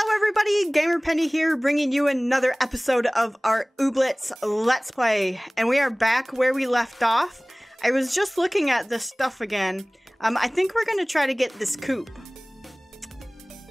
Hello everybody, Gamer Penny here, bringing you another episode of our Ooblets Let's Play. And we are back where we left off. I was just looking at this stuff again. Um, I think we're going to try to get this coop.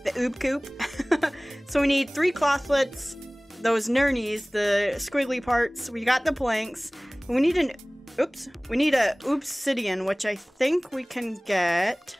The Oob Coop. so we need three clothlets, those nurnies, the squiggly parts. We got the planks. We need an... Oops. We need a obsidian, which I think we can get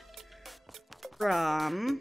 from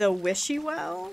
the Wishy Well?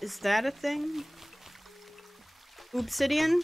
Is that a thing? Obsidian?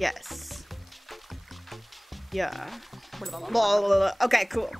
Yes. Yeah. Blah, blah, blah, okay, cool.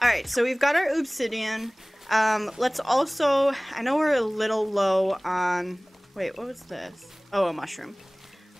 Alright, so we've got our obsidian. Um, let's also... I know we're a little low on... Wait, what was this? Oh, a mushroom.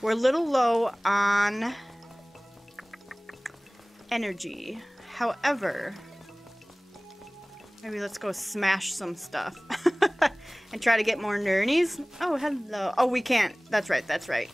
We're a little low on energy. However, Maybe let's go smash some stuff. and try to get more nurnies. Oh, hello. Oh, we can't. That's right, that's right.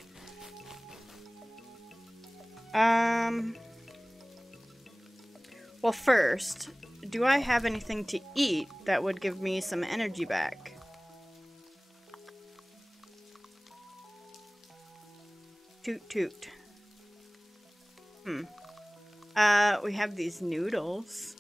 Um... Well, first, do I have anything to eat that would give me some energy back? Toot toot. Hmm. Uh, we have these noodles.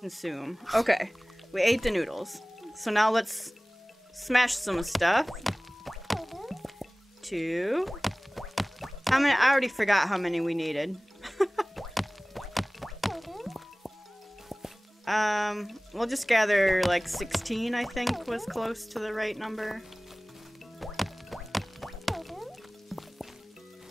Consume. Okay. We ate the noodles. So now let's smash some stuff. Two. How many? I already forgot how many we needed. um, we'll just gather like 16, I think was close to the right number.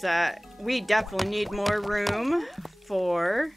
That we definitely need more room for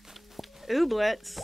ooblets.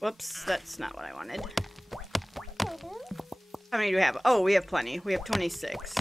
Whoops, that's not what I wanted. How many do we have? Oh, we have plenty. We have 26.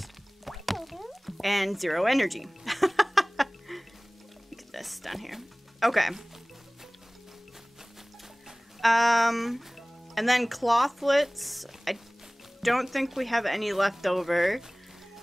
And zero energy. Get this down here. Okay. Um, and then clothlets. Don't think we have any left over.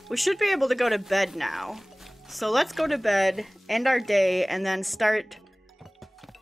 We should be able to go to bed now. So let's go to bed, end our day, and then start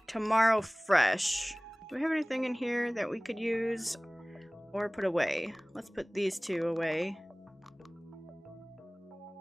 tomorrow fresh. Do we have anything in here that we could use or put away? Let's put these two away.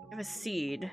I have a seed.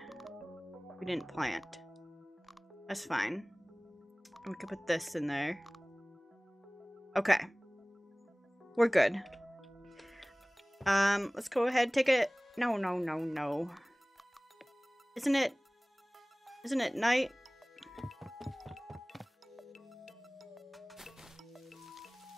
We didn't plant. That's fine. We could put this in there. Okay. We're good. Um, let's go ahead, take it. No, no, no, no. Isn't it, isn't it night?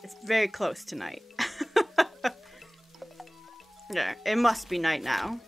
It's very close to night. yeah, it must be night now.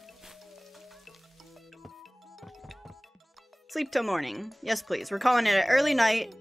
Sleep till morning. Yes, please. We're calling it an early night.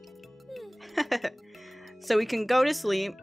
so we can go to sleep.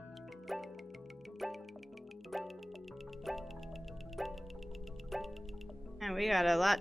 Got a lot,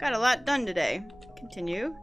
got a lot done today. Continue.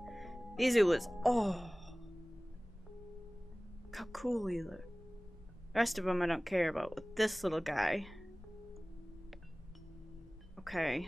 These ooblets. Oh. How cool he look. The rest of them I don't care about. With this little guy. Okay.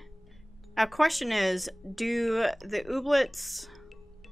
Now, question is, do the ooblets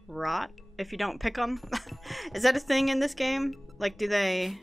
rot if you don't pick them? is that a thing in this game? Like, do they...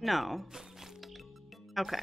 No. Okay.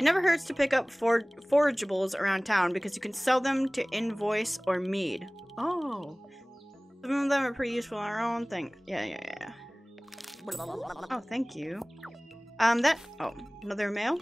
It never hurts to pick up for forageables around town because you can sell them to invoice or mead. Oh. Some of them are pretty useful on our own thing. Yeah, yeah, yeah. Oh, thank you. Um, that- oh, another mail?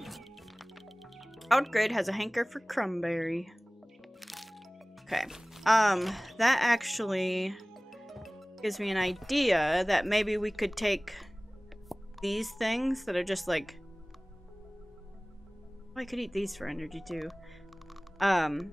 Outgrid has a hanker for crumberry. Okay. Um, that actually gives me an idea that maybe we could take these things that are just like I could eat these for energy too. Um,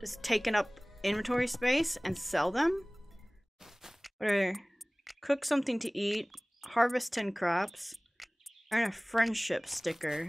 just taking up inventory space and sell them. Or cook something to eat, harvest 10 crops, earn a friendship sticker.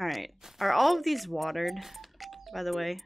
Alright, are all of these watered, by the way?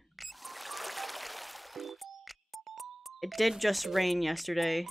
It did just rain yesterday.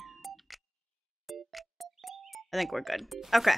I think we're good. Okay.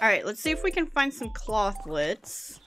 Alright, let's see if we can find some clothlets.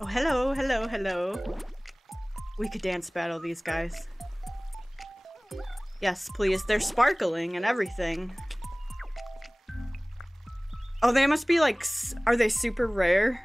Oh, hello, hello, hello. We could dance battle these guys. Yes, please. They're sparkling and everything. Oh, they must be like, are they super rare?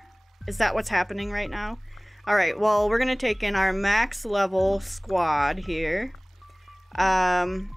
Is that what's happening right now? Alright, well, we're gonna take in our max level squad here. Um,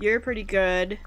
you're pretty good.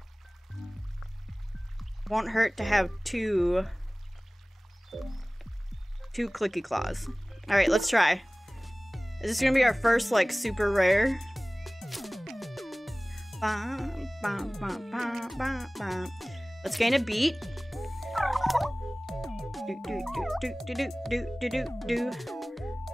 Won't hurt to have two, two clicky claws. Alright, let's try. Is this gonna be our first, like, super rare? Let's gain a beat.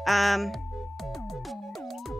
Um,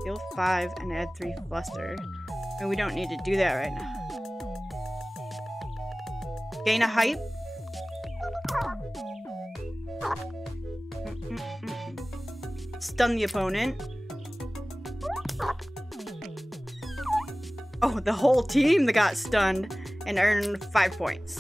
heal five and add three fluster. And we don't need to do that right now. Gain a hype. Stun the opponent. Oh, the whole team that got stunned and earned five points.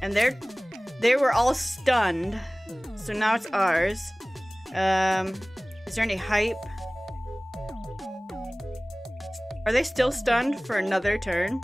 And they're they were all stunned, so now it's ours. Um, is there any hype? Are they still stunned for another turn?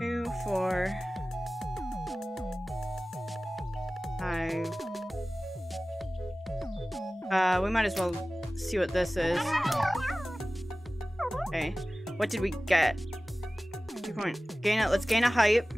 Two, four, five. Uh, we might as well see what this is. Okay. What did we get? Two point. Gain it. Let's gain a hype.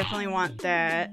Definitely want that.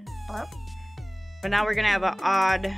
But now we're gonna have an odd.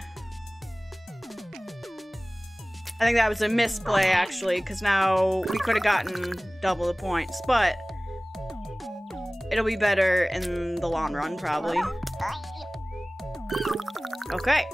I think that was a misplay actually, because now we could have gotten double the points, but it'll be better in the long run probably. Okay.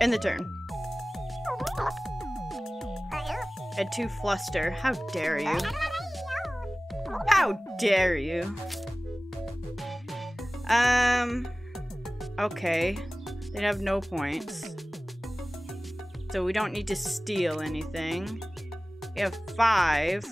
In the turn. And two fluster. How dare you? How dare you? Um. Okay. They have no points. So we don't need to steal anything. We have five.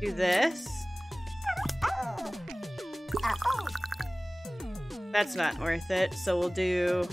Do this. That's not worth it, so we'll do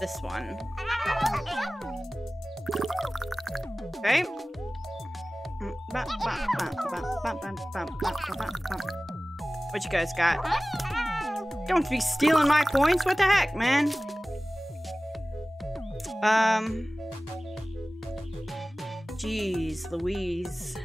this one. Okay. What you guys got? Don't be stealing my points. What the heck, man? Um. Jeez, Louise.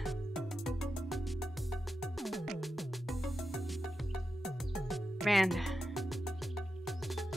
Man.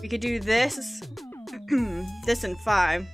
We could do this. this and five.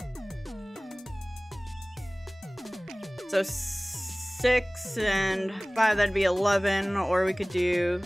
So six and five, that'd be 11. Or we could do...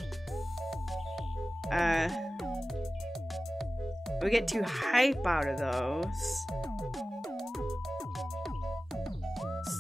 Uh... We get two hype out of those.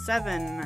Seven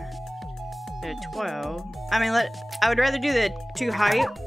to 12. I mean, let I would rather do the two hype.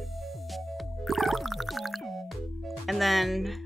And then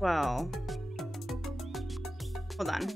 well. Hold on.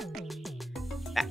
Back.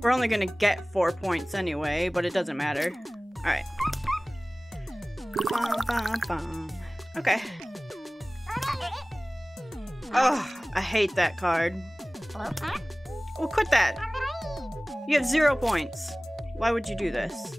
We're only gonna get four points anyway, but it doesn't matter. Alright. Okay. Oh, I hate that card. Well, quit that. You have zero points. Why would you do this?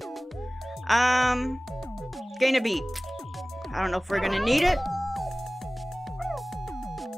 Um, gain a beat. I don't know if we're gonna need it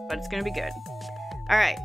but it's gonna be good. Alright.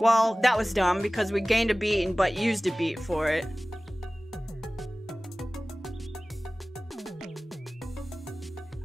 Well, that was dumb because we gained a beat but used a beat for it.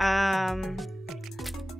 Um,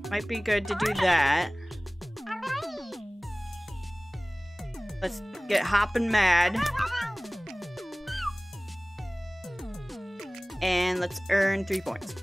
might be good to do that. Let's get hopping mad. And let's earn three points.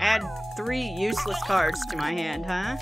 Add three useless cards to my hand, huh?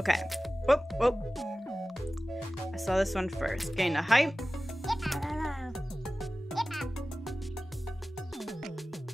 Okay. Whoop, whoop. I saw this one first. Gain a hype.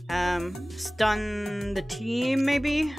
Um, stun the team, maybe?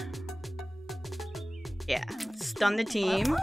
Yeah, stun the team.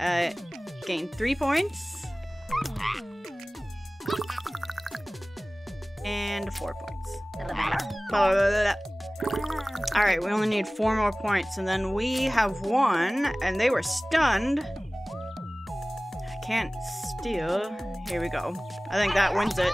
Uh, gain three points. And four points. Alright, we only need four more points, and then we have one, and they were stunned. I can't steal. Here we go. I think that wins it.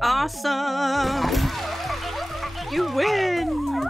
Awesome! You win!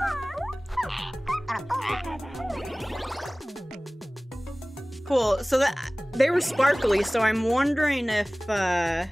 Cool. So that they were sparkly, so I'm wondering if uh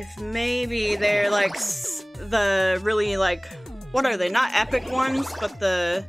if maybe they're like the really like what are they? Not epic ones, but the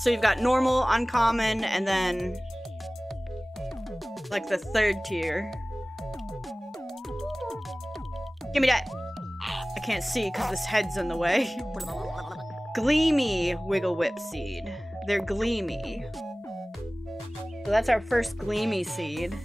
so you've got normal, uncommon, and then like the third tier. Give me that. I can't see because this head's in the way. Gleamy Wiggle Whip seed. They're gleamy. So that's our first gleamy seed.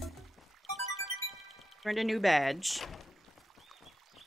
Earned a new badge.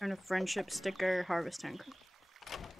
Earn a friendship sticker, harvest time.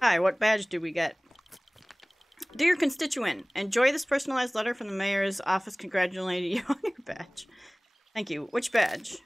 Hi, what badge do we get? Dear constituent, enjoy this personalized letter from the mayor's office congratulating you on your badge. Thank you. Which badge?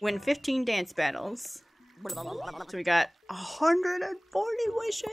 Win 15 dance battles. So we got 140 wishes.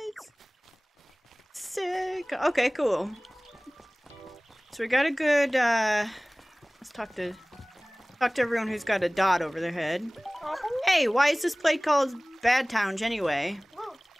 Sick. Okay, cool. So we got a good, uh, let's talk to, talk to everyone who's got a dot over their head. Hey, why is this place called Bad Town anyway?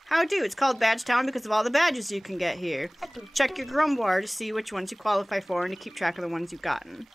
How do? It's called Badge Town because of all the badges you can get here. Check your grimoire to see which ones you qualify for and to keep track of the ones you've gotten.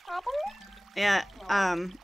Yeah, um...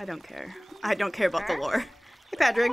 I don't care. I don't care about the lore. Hey, Patrick.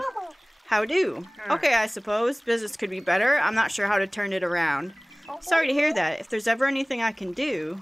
How do? Okay, I suppose. Business could be better. I'm not sure how to turn it around. Sorry to hear that. If there's ever anything I can do...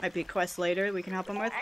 Might be a quest later we can help him with.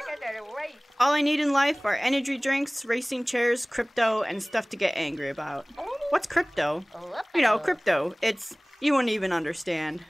All I need in life are energy drinks, racing chairs, crypto, and stuff to get angry about. What's crypto? You know, crypto. It's... You wouldn't even understand.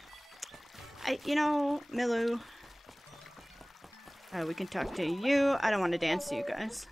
I... You know, Milu... Uh, we can talk to you. I don't want to dance to you guys.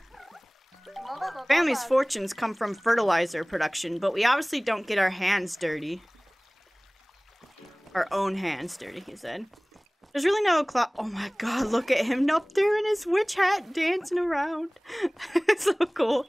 Family's fortunes come from fertilizer production, but we obviously don't get our hands dirty. Our own hands dirty, he said. There's really no clock. Oh my god, look at him up there in his witch hat dancing around. it's so cool.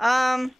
Um,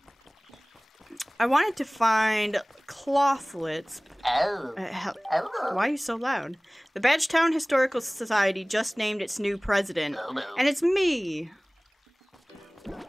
I wanted to find clothlets. Oh. Uh. Why are you so loud? The Badgetown Historical Society just named its new president. Oh, no. And it's me.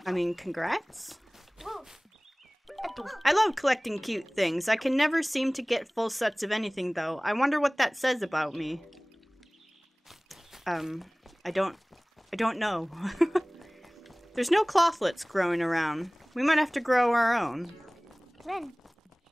I mean, congrats? I love collecting cute things. I can never seem to get full sets of anything, though. I wonder what that says about me. Um, I don't... I don't know. There's no clothlets growing around. We might have to grow our own. When?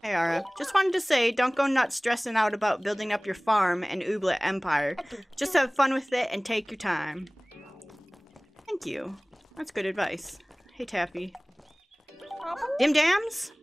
Hey, Ara. Just wanted to say, don't go nuts stressing out about building up your farm and Ooblet Empire. Just have fun with it and take your time. Thank you. That's good advice. Hey, Taffy. Dim Dams?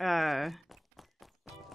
Uh...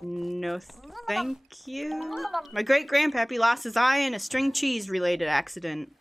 No thank you. My great-grandpappy lost his eye in a string cheese-related accident.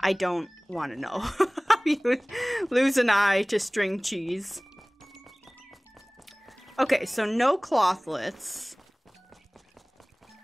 I don't want to know. lose an eye to string cheese. Okay, so no clothlets.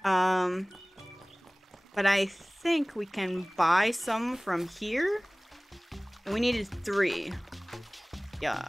Um, but I think we can buy some from here. And we needed three. Yeah.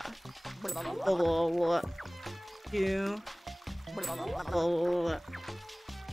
Two.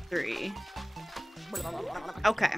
Three. Okay.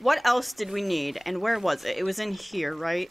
What else did we need? And where was it? It was in here, right?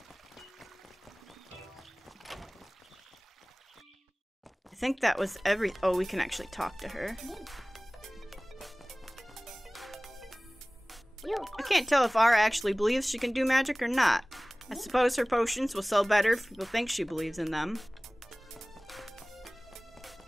I think that was every- oh, we can actually talk to her. I can't tell if Ara actually believes she can do magic or not. I suppose her potions will sell better if people think she believes in them.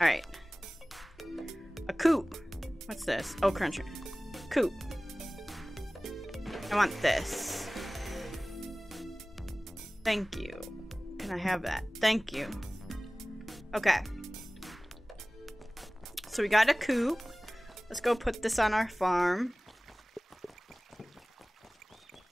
Alright. A coop. What's this? Oh, cruncher. Coop. I want this. Thank you. Can I have that? Thank you. Okay. So we got a coop. Let's go put this on our farm.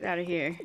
Get out of here.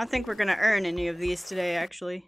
I don't think we're gonna earn any of these today, actually.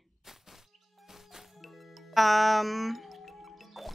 Um,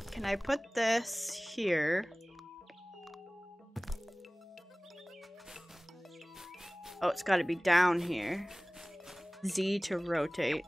can I put this here? Oh, it's gotta be down here. Z to rotate.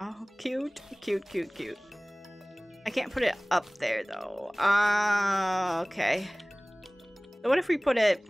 Oh, cute. Cute, cute, cute. I can't put it up there, though. Ah, uh, okay. So what if we put it,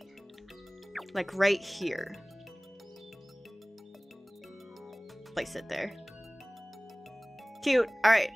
like, right here? Place it there. Cute. Alright.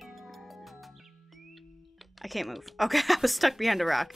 I can't move. Okay, I was stuck behind a rock.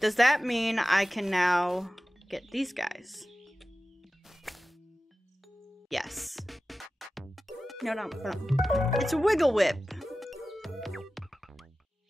Does that mean I can now get these guys? Yes. No, no, no. It's a wiggle whip.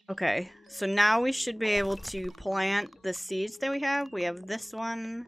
Okay, so now we should be able to plant the seeds that we have. We have this one,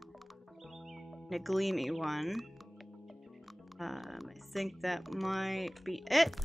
a gleamy one. Um, I think that might be it.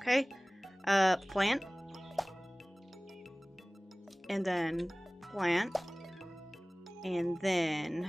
Okay, uh, plant. And then plant. And then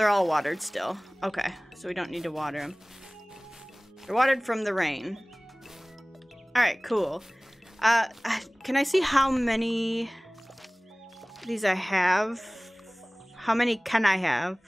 They're all watered still. Okay, so we don't need to water them. They're watered from the rain. Alright, cool. Uh, can I see how many these I have? How many can I have?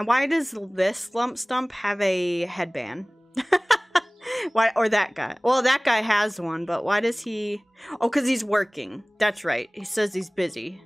And why does this lump stump have a headband? why or that guy? Well, that guy has one, but why does he? Oh, because he's working. That's right. He says he's busy.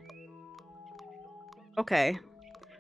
Okay.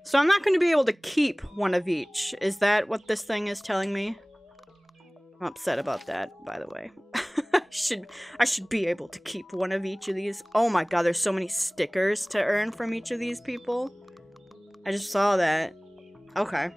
So I'm not going to be able to keep one of each. Is that what this thing is telling me? I'm upset about that, by the way. Should I should be able to keep one of each of these. Oh my god, there's so many stickers to earn from each of these people. I just saw that. Okay.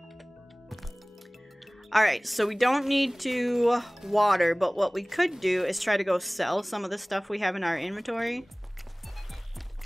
Alright, so we don't need to water, but what we could do is try to go sell some of the stuff we have in our inventory.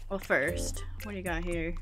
Well, first, what do you got here?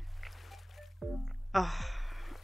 Oh,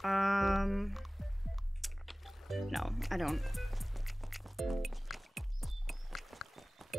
um, no, I don't.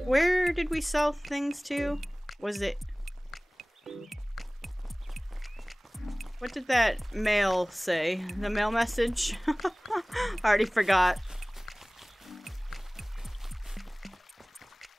Where did we sell things to? Was it... What did that mail say? The mail message? I already forgot.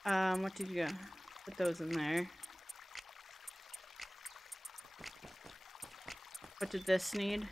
Um, what did you put those in there? What did this need?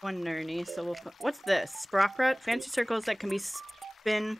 One Nurny, so we'll put- what's this? Sprockrut? Fancy circles that can be spin-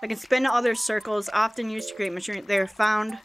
that can spin other circles, often used to create machinery. They are found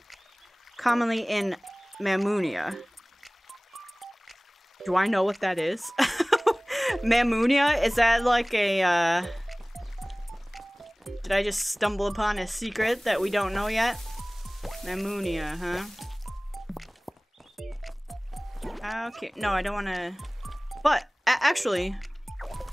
commonly in Mammunia. Do I know what that is? Mammunia? Is that like a, uh... Did I just stumble upon a secret that we don't know yet? Mammunia, huh? Okay, no, I don't want to... But, actually,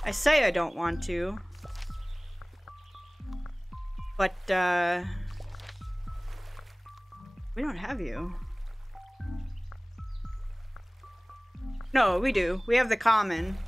I say I don't want to. But, uh... We don't have you. No, we do. We have the common.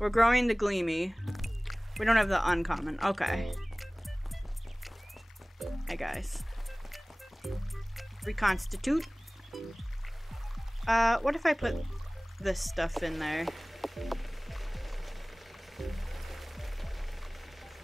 We're growing the gleamy. We don't have the uncommon. Okay. Hey, guys. Reconstitute. Uh, what if I put this stuff in there?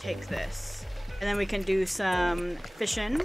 Take this. And then we can do some fishing.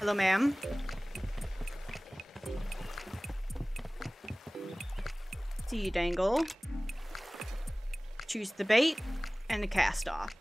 Hello, ma'am. See dangle. Choose the bait and the cast off.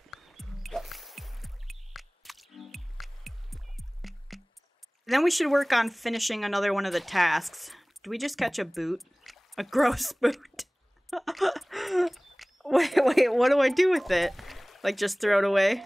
then we should work on finishing another one of the tasks. Do we just catch a boot? A gross boot. wait, wait, what do I do with it? Like, just throw it away?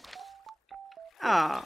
Oh,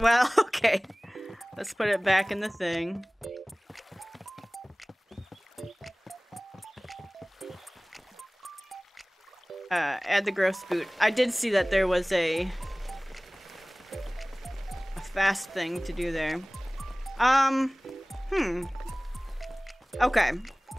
well, okay. Let's put it back in the thing. Uh, add the gross boot. I did see that there was a a fast thing to do there. Um, hmm. Okay,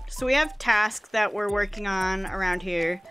so we have tasks that we're working on around here.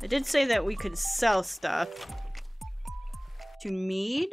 I did say that we could sell stuff to Mead.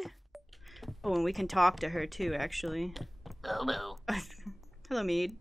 Oh, and we can talk to her too, actually. Hello. Hello, Mead.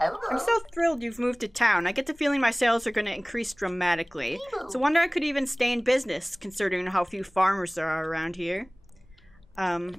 I'm so thrilled you've moved to town. I get the feeling my sales are going to increase dramatically. So wonder I could even stay in business, considering how few farmers there are around here. Um,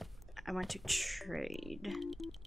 I want to trade.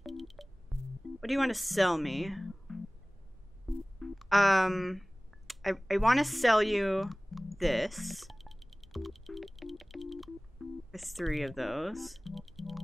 What do you want to sell me? Um, I, I want to sell you this. There's three of those.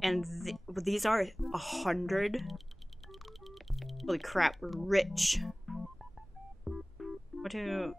And th these are a hundred. Holy crap, we're rich. What do...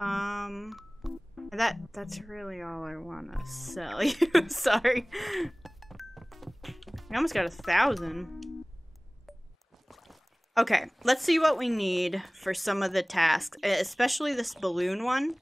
Um... That, that's really all I want to sell you. Sorry. We almost got a thousand. Okay, let's see what we need for some of the tasks, especially this balloon one.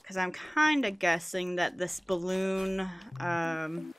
Because I'm kind of guessing that this balloon, um...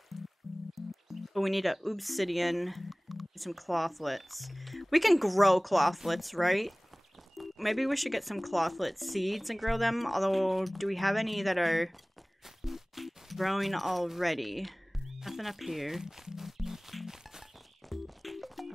But we need a obsidian some clothlets. We can grow clothlets, right? Maybe we should get some clothlet seeds and grow them. Although, do we have any that are growing already? Nothing up here. Uh,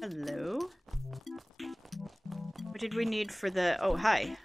hello? What did we need for the... Oh, hi.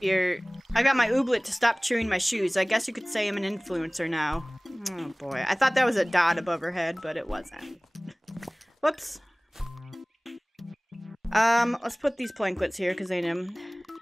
Here. I got my ooblet to stop chewing my shoes. I guess you could say I'm an influencer now. Oh boy. I thought that was a dot above her head, but it wasn't. Whoops. Um, let's put these planklets here because they need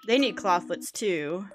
they need clothlets too.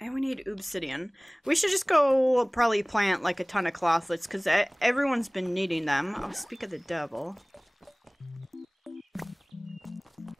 And we need obsidian. We should just go probably plant like a ton of clothlets because everyone's been needing them. Oh, speak of the devil.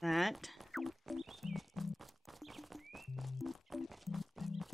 That.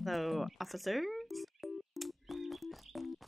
So, officers?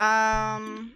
Um...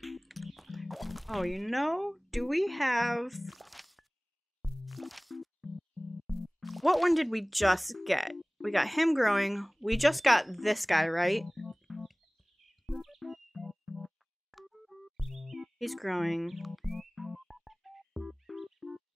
Oh, you know, do we have... What one did we just get? We got him growing. We just got this guy, right? He's growing.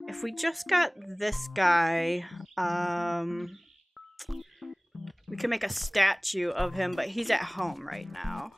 If we just got this guy, um... We can make a statue of him, but he's at home right now.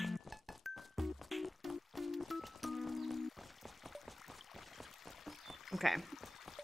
Okay.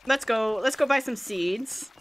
Let's go. Let's go buy some seeds.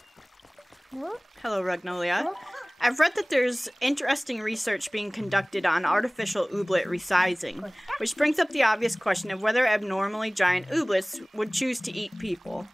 Hello, Ragnolia. I've read that there's interesting research being conducted on artificial ooblet resizing, which brings up the obvious question of whether abnormally giant ooblets would choose to eat people.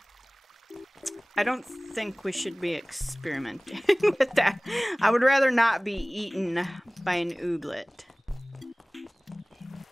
I don't think we should be experimenting with that. I would rather not be eaten by an ooblet.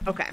Okay.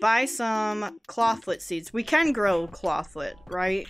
Buy some clothlet seeds. We can grow clothlet, right?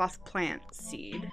cloth plant seed.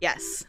Yes.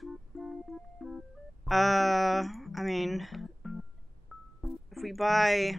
Uh, I mean, if we buy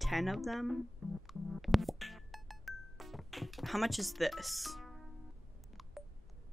10 of them, how much is this?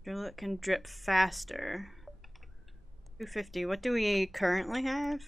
Drill it can drip faster. 250. What do we currently have?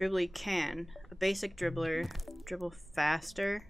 Dribbly can. A basic dribbler. Dribble faster.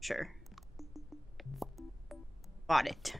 Sure. Bought it.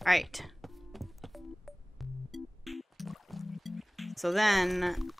Alright. So then...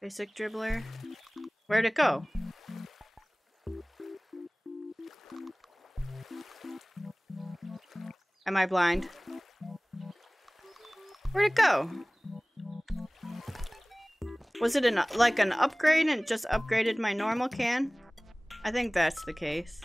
Basic dribbler. Where'd it go? Am I blind? Where'd it go? Was it an like an upgrade and just upgraded my normal can? I think that's the case.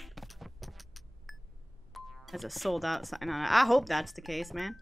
Has a sold out sign on it. I hope that's the case, man.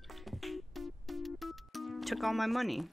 Took all my money.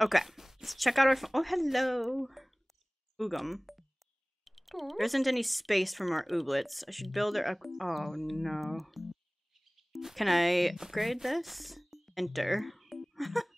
Okay. Let's check out our Oh, hello. Oogum. There isn't any space for more ooblets. I should build her up. Oh, no. Can I upgrade this? Enter.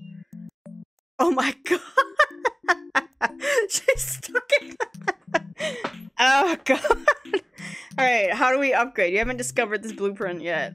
Oh my god. She's stuck in. oh god. Alright, how do we upgrade? You haven't discovered this blueprint yet.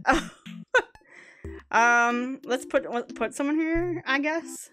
um, let's put put someone here, I guess.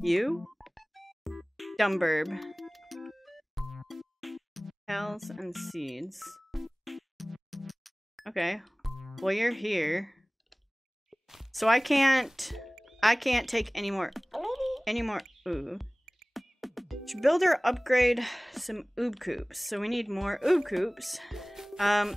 You? Dumbirb. Cows and seeds. Okay. Well, you're here. So I can't... I can't take any more... Any more... Ooh. Should build or upgrade some oob coops. So we need more oob coops. Um,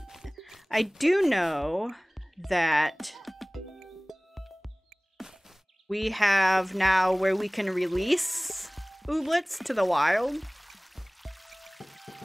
I do know that we have now where we can release ooblets to the wild.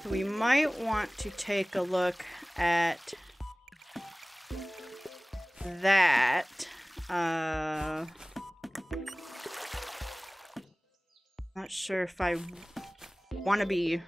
So we might want to take a look at that. Uh, not sure if I want to be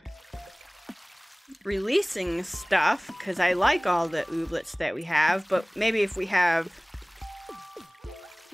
releasing stuff because I like all the ooblets that we have, but maybe if we have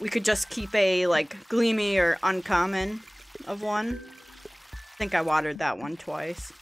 we could just keep a like gleamy or uncommon of one. I think I watered that one twice.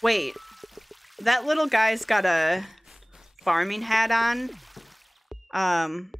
Wait, that little guy's got a farming hat on. Um.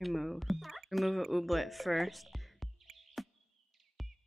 Remove. Remove a ooblet first.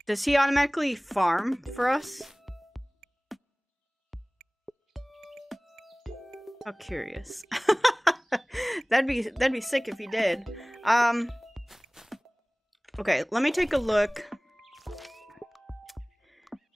Does he automatically farm for us? How curious. that'd be that'd be sick if he did. Um Okay, let me take a look.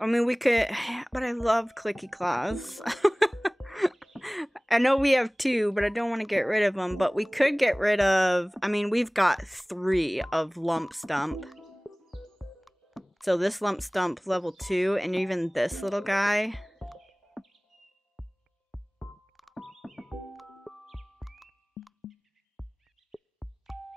I mean, we could, but I love Clicky Claws. I know we have two, but I don't want to get rid of them. But we could get rid of, I mean, we've got three of Lump Stump. So this Lump Stump level two, and even this little guy.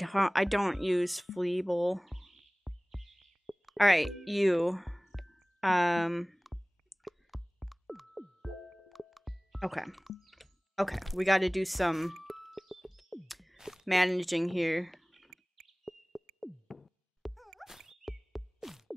Don't, I don't use Fleeble. Alright, you. Um. Okay. Okay, we gotta do some managing here.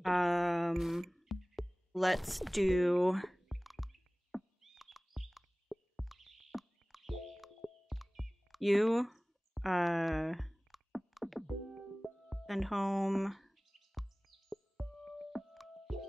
Um, let's do... You, uh... Send home.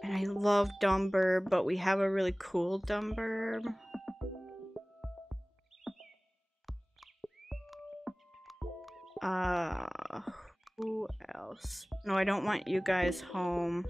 And I love Dumber, but we have a really cool Dumber. Uh, who else? No, I don't want you guys home.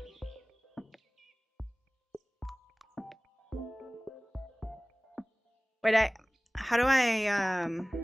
Wait, I... How do I, um...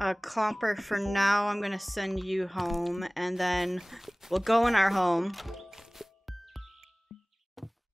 a Clomper for now. I'm gonna send you home, and then we'll go in our home.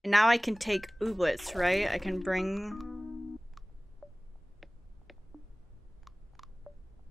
And now I can take ooblets, right? I can bring...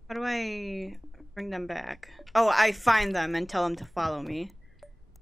How do I bring them back? Oh, I find them and tell them to follow me.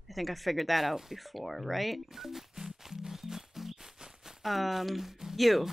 I think I figured that out before, right? Um, you.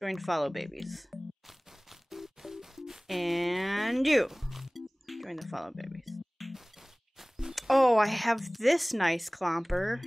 To follow babies. And you. Join the follow babies. Oh, I have this nice clomper.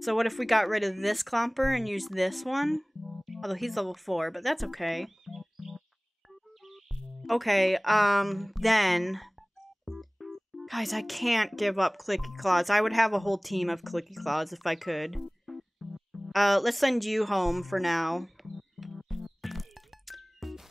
So what if we got rid of this clomper and used this one? Although he's level 4, but that's okay. Okay, um, then... Guys, I can't give up Clicky Claws. I would have a whole team of Clicky Claws if I could. Uh, let's send you home for now.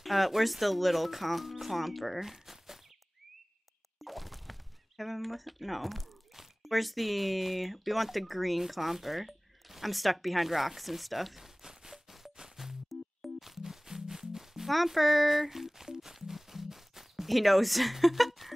Uh, where's the little clomper? Kevin with No. Where's the... We want the green clomper. I'm stuck behind rocks and stuff. Clomper! He knows.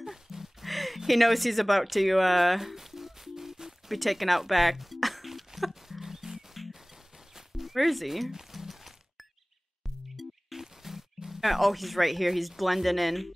he knows he's about to, uh, be taken out back. Where is he? Uh, oh, he's right here. He's blending in.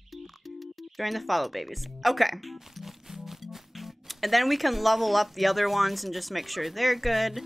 Join the follow babies. Okay. And then we can level up the other ones and just make sure they're good.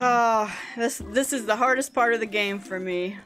Oh, this this is the hardest part of the game for me.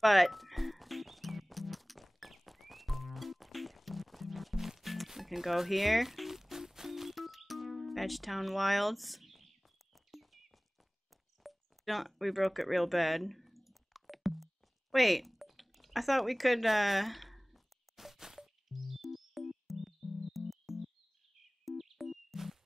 But we can go here. Edgetown Wilds. Don't we broke it real bad. Wait. I thought we could uh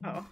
Oh.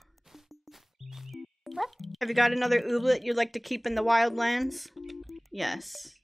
Have you got another ooblet you'd like to keep in the wildlands? Yes.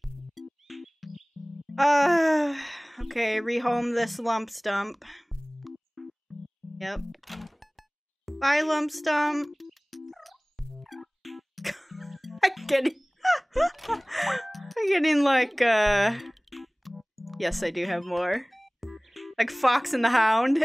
Uh, okay, rehome this lump stump. Yep. Bye, lump stump. Getting... I'm getting like, uh... Yes, I do have more. Like Fox and the Hound.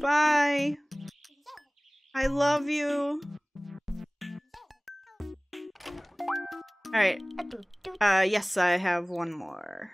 Bye. I love you. Alright. Uh, yes, I have one more.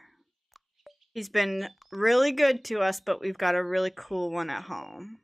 He's been really good to us, but we've got a really cool one at home.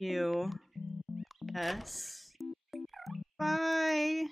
You. Yes. Bye.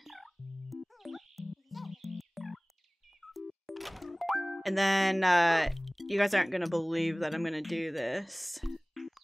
And then, uh, you guys aren't gonna believe that I'm gonna do this.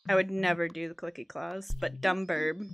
I would never do the clicky claws, but Dumbirb.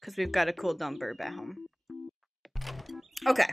Because we've got a cool Dumbirb at home. Okay.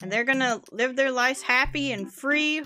And they're gonna live their lives happy and free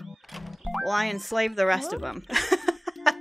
while I enslave the rest of them.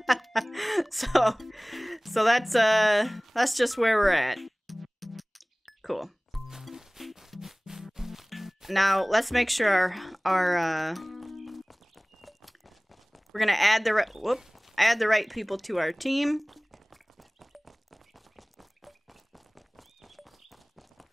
so, so that's, uh, that's just where we're at. Cool. Now, let's make sure our, our uh, we're gonna add the right, whoop, add the right people to our team.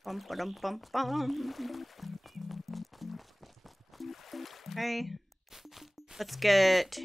Bum, ba-dum, bum, bum. Okay. Let's get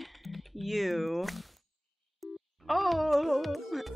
you. Oh,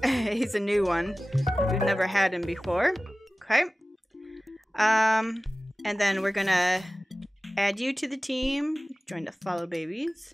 he's a new one. We've never had him before. Okay. Um, and then we're gonna add you to the team. Join the follow babies.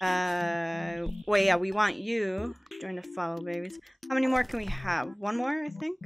Uh, wait, yeah, we want you. Join the follow babies. How many more can we have? One more, I think?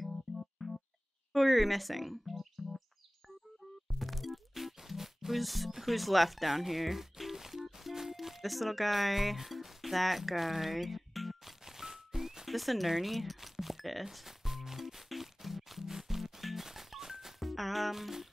Who are we missing? Who's who's left down here? This little guy, that guy. Is this a Nurny? It is. Um.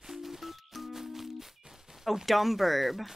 Oh, Dumbirb.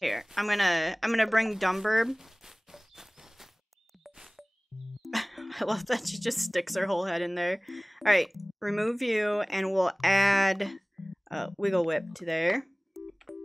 Here, I'm gonna I'm gonna bring Dumbirb. I love that she just sticks her whole head in there. All right, remove you, and we'll add uh, Wiggle Whip to there.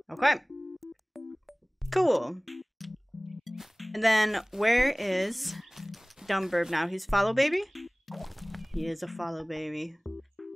Okay. Cool. And then where is Dumbirb now? He's follow baby? He is a follow baby.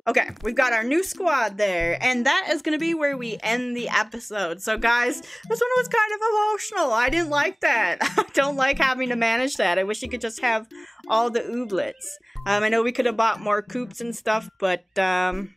Okay, we've got our new squad there, and that is going to be where we end the episode. So, guys, this one was kind of emotional. I didn't like that. I don't like having to manage that. I wish you could just have all the ooblets. Um, I know we could have bought more coops and stuff, but, um,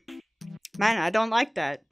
man, I don't like that.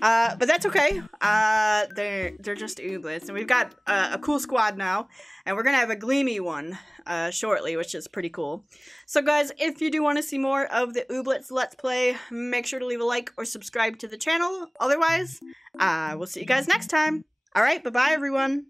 Uh, but that's okay. Uh, they're they're just ooblets, and we've got uh, a cool squad now, and we're gonna have a gleamy one uh, shortly, which is pretty cool. So, guys, if you do want to see more of the ooblets Let's Play, make sure to leave a like or subscribe to the channel. Otherwise, uh, we'll see you guys next time. All right, bye bye, everyone.